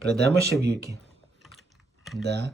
Прийдемо ще в Юкі. Да.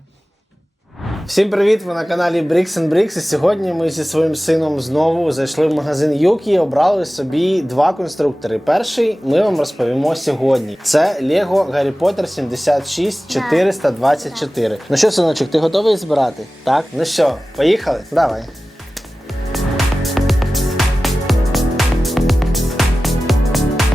Всім привіт! Ви на каналі Bricks and Bricks. І сьогодні ми зі своїм сином знову зайшли в магазин Юкі і обрали собі два конструктори. Перший ми вам розповімо сьогодні. Це Lego Harry Potter 76424. Ну що, синочок, ти готовий збирати? Так? Ну що, поїхали? Давай.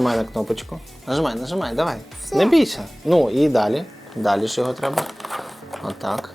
Нажимай на кнопочку. Нажимай, нажимай, давай. Не бійся. Ну і далі. Далі ж його треба. Отак.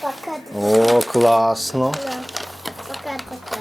Пока, О, класно. пока, пока.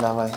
Давай.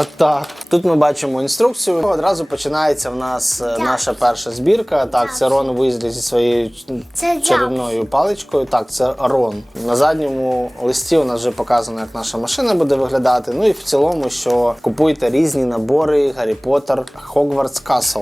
Отак. Тут ми бачимо інструкцію. Одразу починається в нас е, наша перша збірка. Так, це Рон виїзді зі своєю Це чарівною паличкою. Так, це Рон. На задньому листі у нас вже показано, як наша машина буде виглядати. Ну і в цілому, що купуйте різні набори Гаррі Поттер Хогвартс Касл.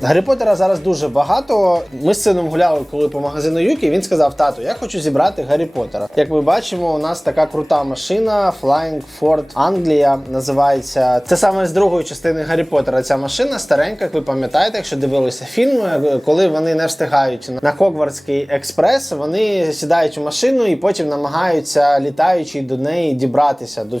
Гаррі Поттера зараз дуже багато. Ми з сином гуляли, коли по магазину Юкі. Він сказав: тату, я хочу зібрати Гаррі Поттера. Як ми бачимо, у нас така крута машина Flying Ford Англія називається. Це саме з другої частини Гаррі Поттера. Ця машина старенька, як ви пам'ятаєте, якщо дивилися фільм, е, коли вони не встигають на Хогвартський експрес, вони сідають у машину і потім намагаються літаючи до неї дібратися до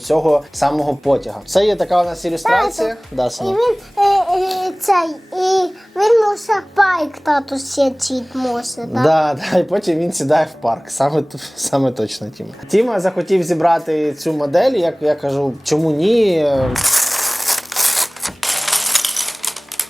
цього самого потяга. Це є така у нас ілюстрація. Да, І цей, і він може пайк тату січить мусить. так? Да, да, і потім він сідає в парк. Саме, саме точно Тіма. Тіма захотів зібрати цю модель. Як я кажу, чому ні?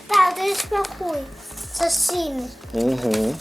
Так, ти смакуй. Це сильний. Угу.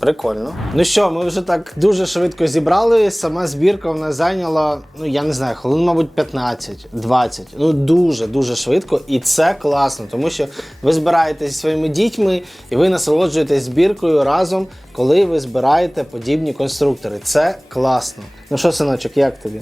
Прикольно. Ну що, ми вже так дуже швидко зібрали. Сама збірка в нас зайняла, ну я не знаю, хвилин, мабуть, 15-20. Ну дуже дуже швидко, і це класно, тому що ви збираєте зі своїми дітьми і ви насолоджуєтесь збіркою разом, коли ви збираєте подібні конструктори. Це класно. Ну що, синочок, як тобі?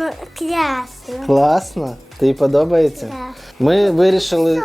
Ну, класно. Класно? Тобі подобається? Так. Ми вирішили. Тут.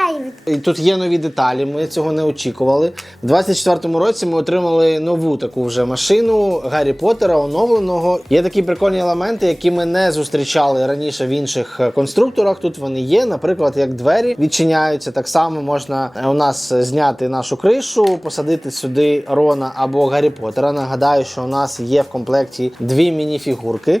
І тут є нові деталі, ми цього не очікували. У 24-му році ми отримали нову таку вже машину Гаррі Поттера оновленого. Є такі прикольні елементи, які ми не зустрічали раніше в інших е, конструкторах. Тут вони є. Наприклад, як двері відчиняються, так само можна е, у нас зняти нашу кришу, посадити сюди Рона або Гаррі Поттера. Нагадаю, що у нас є в комплекті дві міні-фігурки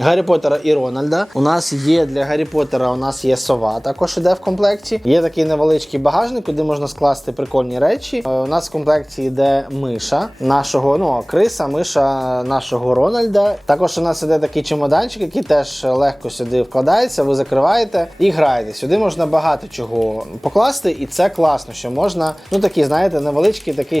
Гаррі Поттера і Рональда. У нас є для Гаррі Поттера, у нас є сова, також іде в комплекті. Є такий невеличкий багажник, куди можна скласти прикольні речі. Е, У нас в комплекті йде миша нашого, ну криса, миша нашого Рональда. Також у нас іде такий чемоданчик, який теж легко сюди вкладається. Ви закриваєте і граєте. Сюди можна багато чого покласти, і це класно, що можна, ну такий, знаєте, невеличкий такий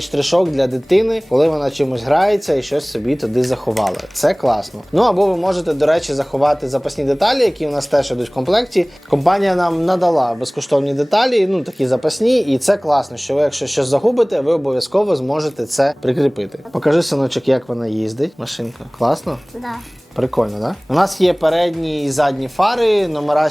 штришок для дитини, коли вона чимось грається і щось собі туди заховала. Це класно. Ну або ви можете, до речі, заховати запасні деталі, які у нас теж ідуть в комплекті. Компанія нам надала безкоштовні деталі, ну такі запасні, і це класно, що ви, якщо щось загубите, ви обов'язково зможете це прикріпити. Покажи синочок, як вона їздить. Машинка. Класно? Да. Прикольно, так? У нас є передні і задні фари, номера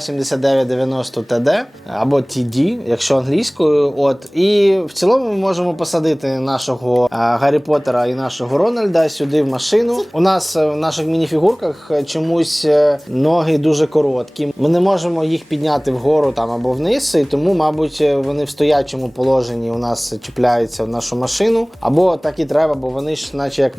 7990 TD або TD, якщо англійською. От і в цілому ми можемо посадити нашого а, Гаррі Поттера і нашого Рональда сюди в машину. У нас е, в наших мініфігурках е, чомусь е, ноги дуже короткі. Ми не можемо їх підняти вгору там або вниз, і тому, мабуть, е, вони в стоячому положенні у нас чіпляються в нашу машину. Або так і треба, бо вони ж, наче як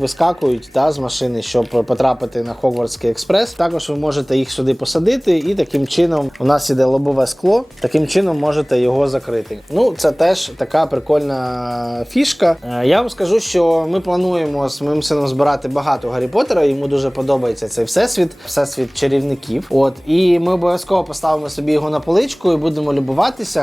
вискакують та, з машини, щоб потрапити на Хогвартський експрес. Також ви можете їх сюди посадити, і таким чином у нас іде лобове скло. Таким чином можете його закрити. Ну, це теж така прикольна фішка. Е, Я вам скажу, що ми плануємо з моїм сином збирати багато Гаррі Поттера. Йому дуже подобається цей всесвіт, всесвіт чарівників. От і ми обов'язково поставимо собі його на поличку і будемо любуватися,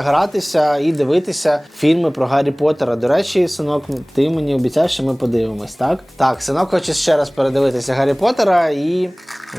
гратися і дивитися фільми про Гаррі Поттера. До речі, синок, ти мені обіцяєш, що ми подивимось, так? Так, синок хоче ще раз передивитися Гаррі Поттера і і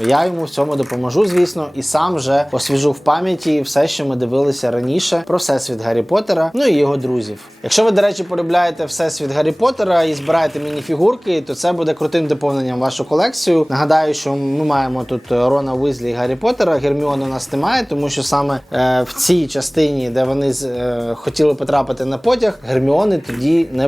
я йому в цьому допоможу, звісно, і сам вже освіжу в пам'яті все, що ми дивилися раніше про всесвіт Гаррі Поттера, ну і його друзів. Якщо ви, до речі, полюбляєте всесвіт Гаррі Поттера і збираєте мініфігурки, то це буде крутим доповненням вашу колекцію. Нагадаю, що ми маємо тут Рона Уизлі і Гаррі Поттера. Герміону у нас немає, тому що саме е, в цій частині, де вони е, хотіли потрапити на потяг, Герміони тоді не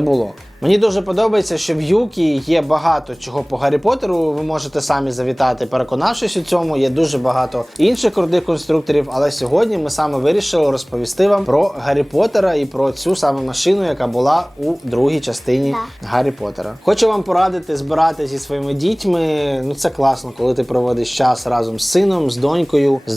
було. Мені дуже подобається, що в Юкі є багато чого по Гаррі Поттеру. Ви можете самі завітати, переконавшись у цьому. Є дуже багато інших крутих конструкторів. Але сьогодні ми саме вирішили розповісти вам про Гаррі Поттера і про цю саме машину, яка була у другій частині Гаррі Поттера. Хочу вам порадити збирати зі своїми дітьми. Ну це класно, коли ти проводиш час разом з сином, з донькою, з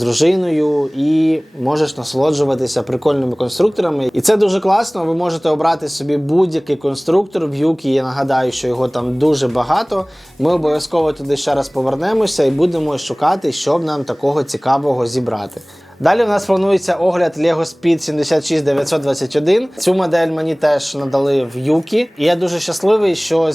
дружиною і можеш насолоджуватися прикольними конструкторами. І це дуже класно. Ви можете обрати собі будь-який конструктор в Юкі. Я нагадаю, що його там дуже багато. Ми обов'язково туди ще раз повернемося і будемо шукати, щоб нам такого цікавого зібрати. Далі в нас планується огляд Lego Speed 76921. Цю модель мені теж надали в Юкі. І я дуже щасливий, що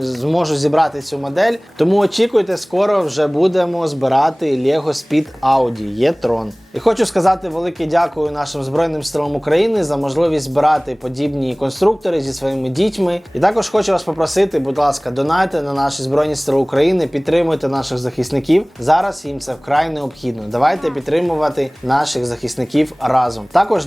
зможу зібрати цю модель. Тому очікуйте, скоро вже будемо збирати Lego Speed Audi e-tron. І хочу сказати велике дякую нашим Збройним силам України за можливість збирати подібні конструктори зі своїми дітьми. І також хочу вас попросити, будь ласка, донайте на наші Збройні Сили України, підтримуйте наших захисників. Зараз їм це вкрай необхідно. Давайте підтримувати наших захисників разом. Також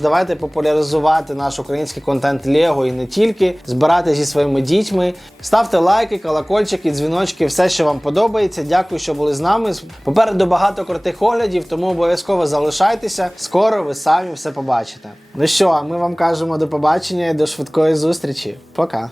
давайте популяризувати наш український контент Лего і не тільки, збирати зі своїми дітьми. Ставте лайки, колокольчики, дзвіночки, все, що вам подобається. Дякую, що були з нами. Попереду багато крутих оглядів, тому обов'язково залишайтеся. Скоро ви самі все побачите. Ну що, а ми вам кажемо до побачення і до швидкої зустрічі. Пока.